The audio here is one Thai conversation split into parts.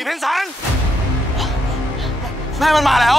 พี่เพนสังแม่มันมาแล้ว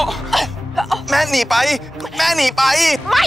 แม่หนีไป แม่หนีไป ไม่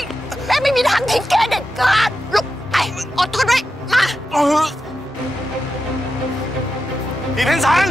แม่ไม่มีทางทิ้งแกเด็ดขาดลุกไปอดทนไว้ มาเออพี่เพนสัง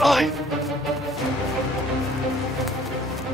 เอ้ย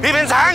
พี่เพนสัง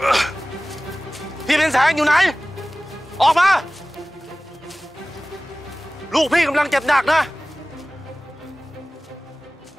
เอ้อพี่เพนสังอยู่ไหน ออกมา ลูกพี่กำลังเจ็บหนักนะ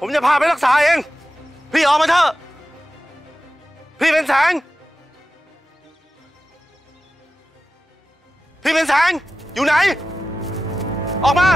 ผมจะพาไปรักษาเอง พี่ออกมาเถอะ พี่เป็นแสง พี่เป็นแสง อยู่ไหน ออกมา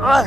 เอ้ย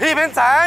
พี่เป็นแสง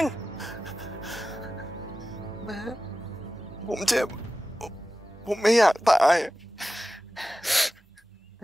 ผมเจ็บ ผมไม่อยากตาย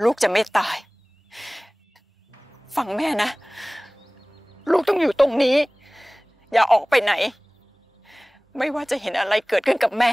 ลูกจะไม่ตาย ฟังแม่นะ ลูกต้องอยู่ตรงนี้ อย่าออกไปไหน ไม่ว่าจะเห็นอะไรเกิดขึ้นกับแม่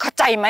เข้าใจไหม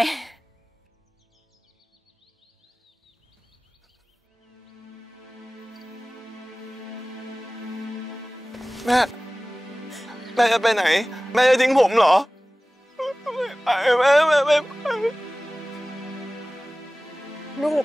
แม่ แม่จะไปไหน แม่จะทิ้งผมเหรอ ไปแม่แม่ไม่ไปลูก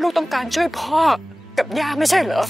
ลูกต้องการช่วยพ่อกับย่าไม่ใช่เหรอ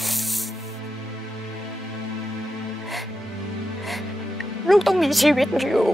ลูกต้องมีชีวิตอยู่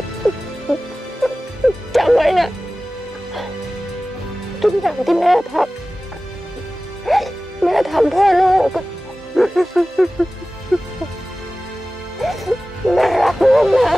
จ อย่างที่แม่ทำแม่ทำเพื่อลูกแม่รักลูกนะ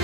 เ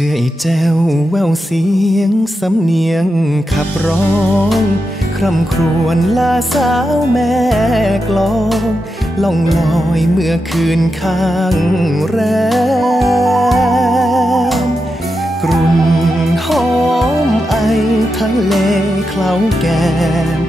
จือไอ้แจ้วแววเสียงสำเนียงขับร้อง คร่ำครวญลาสาวแม่กลองล่องลอยเมื่อคืนข้างแรมกรุ่นหอมไอทะเลเคล้าแก้ม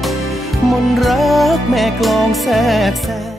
มนรักแม่กลองแทรกแซม